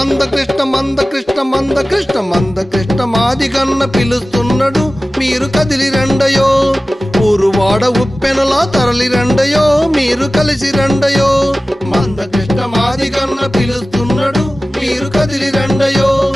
మంద కృష్ణ మంద కృష్ణ మంద కృష్ణ మంద కృష్ణ మాది కన్న పిలుస్తున్నాడు. మీరు కదిలి రండయో. ఊరువాడ ఉప్పెనలా తరలి రండయో. మీరు కలిసి రండయో. మంద కృష్ణ మాది కన్న పిలుస్తున్నాడు. మీరు కదిలి రండయో.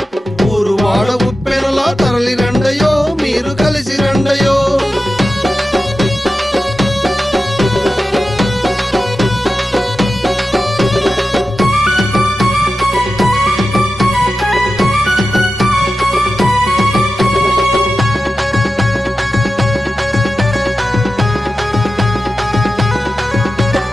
ఊరువాడ ఉప్పెనలా తరలి రండయో. మీరు కలిసి రండయో.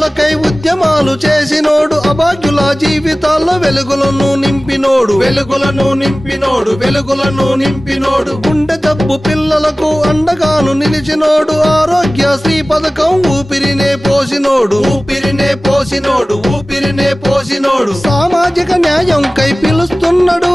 హక్కులకై ఉద్యమాలు చేసినోడు అభాగ్యుల జీవితాల్లో వెలుగులను నింపినోడు. వెలుగులను నింపినోడు వెలుగులను నింపినోడు. గుండె జబ్బు పిల్లలకు అండగాను నిలిచినోడు. ఆరోగ్య శ్రీ పథకం ఊపిరినే పోసినోడు. ఊపిరినే పోసినోడు ఊపిరినే పోసినోడు. సామాజిక న్యాయం కై పిలుస్తున్నాడు.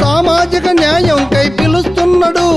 సామాజిక న్యాయం కై పిలుస్తున్నాడు.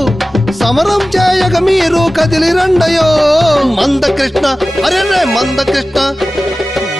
సమరం చేయగ మీరు కదిలి రండయో మందకృష్ణ అరే రే మందకృష్ణ.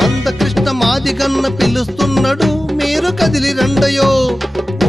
మందకృష్ణ మాదిగన్న పిలుస్తున్నాడు మీరు కదిలి రండయో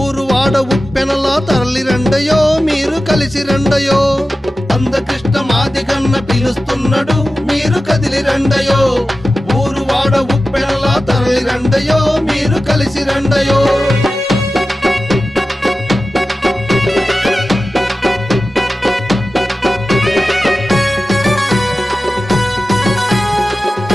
ఊరు వాడ ఉప్పెనలా తరలి రండయో మీరు కలిసి రండయో మందకృష్ణ మాదిగన్న పిలుస్తున్నాడు మీరు కదిలి రండయో ఊరు వాడ ఉప్పెనలా తరలి రండయో మీరు కలిసి రండయో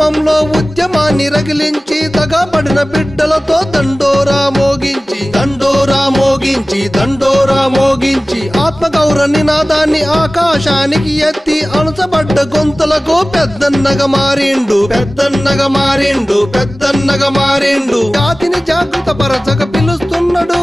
గ్రామంలో ఉద్యమాన్ని రగిలించి తగబడిన బిడ్డలతో దండోరా మోగించి దండోరా మోగించి దండోరా మోగించి ఆత్మగౌర నినాదాన్ని ఆకాశానికి ఎత్తి అణచబడ్డ గొంతులకు పెద్దన్నగా మారిండు పెద్దన్నగా మారిండు పెద్దన్నగా మారిండు. జాతిని జాగృత పరచక పిలుస్తున్నాడు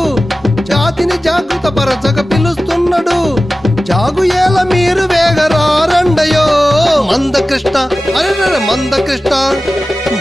జాతిని జాగృత పరచక పిలుస్తున్నాడు. జాగు ఏల మీరు వేగరా కృష్ణ అరే మంద కృష్ణ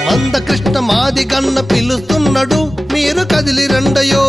మంద కృష్ణ మాది గన్న పిలుస్తున్నాడు మీరు కదిలి రండయో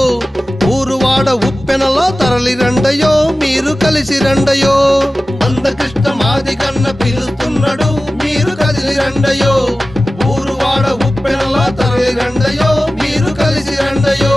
ఊరువాడ ఉప్పెనలో తరలి రండయో మీరు కలిసి రండయో మందకృష్ణ మాది గన్న పిలుస్తున్నాడు మీరు కదిలి రండయో ఊరువాడ ఉప్పెనలో తరలి రండయో మీరు కలిసి రండయో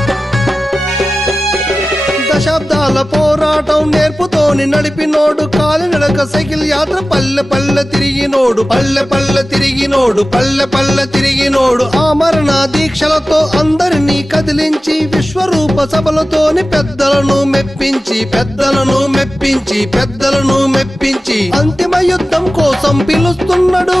నోని నడిపినోడు కాలినడక సైకిల్ యాత్ర పల్లె పల్లె తిరిగినోడు పల్లె పల్లె తిరిగినోడు పల్లె పల్లె తిరిగినోడు. ఆమరణ దీక్షలతో అందరినీ కదిలించి విశ్వరూప సభలతోని పెద్దలను మెప్పించి పెద్దలను మెప్పించి పెద్దలను మెప్పించి అంతిమ యుద్ధం కోసం పిలుస్తున్నాడు.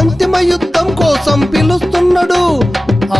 అంతిమ యుద్ధం కోసం పిలుస్తున్నాడు.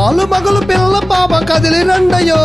ఆలు మగలు పిల్ల పాప కదిలి రండయో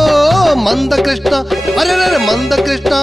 మందకృష్ణ అరే కృష్ణ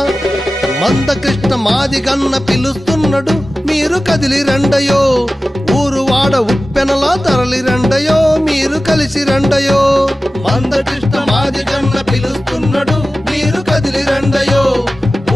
మంద కృష్ణ మాది గన్న పిలుస్తున్నాడు మీరు కదిలి రండయో ఊరు వాడ ఉప్పెనలా తరలి రండయో మీరు కలిసి రండయో మందకృష్ణ మాది గన్న పిలుస్తున్నాడు మీరు కదిలి రండయో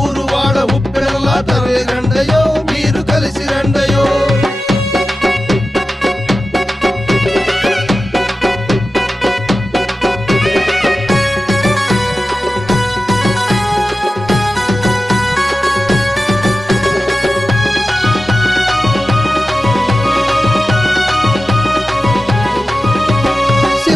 ఊరు వాడ ఉప్పెనలా తరలి రండయో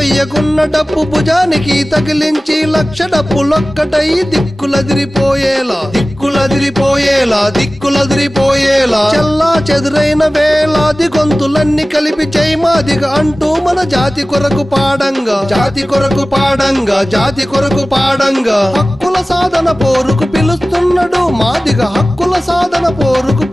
శిల డప్పు భుజానికి తగిలించి లక్ష డప్పులొక్కటై దిక్కులదిరిపోయేలా దిక్కులదిరిపోయేలా దిక్కులదిరిపోయేలా. చల్లా చెదురైన వేలాది గొంతులన్నీ కలిపి జైమాదిగా అంటూ మన జాతి కొరకు పాడంగా జాతి కొరకు పాడంగా జాతి కొరకు పాడంగా. హక్కుల సాధన పోరుకు పిలుస్తున్నాడు మాదిగా హక్కుల సాధన పోరుకు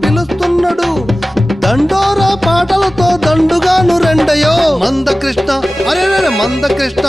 పిలుస్తున్నాడు అరే అరే మందకృష్ణ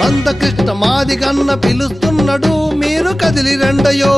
మందకృష్ణ మాదిగన్న పిలుస్తున్నాడు మీరు కదిలి రెండయో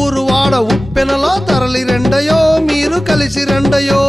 ఊరు వాడ తరలి రెండయో మీరు కలిసి రెండయో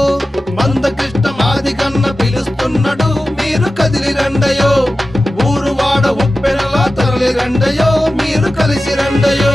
మందకృష్ణ మాదిగన్న పిలుస్తున్నాడు మీరు కదిలి రెండయో ఊరు వాడ ఉప్పెనలా తరలి రెండయో మీరు కలిసి రెండయో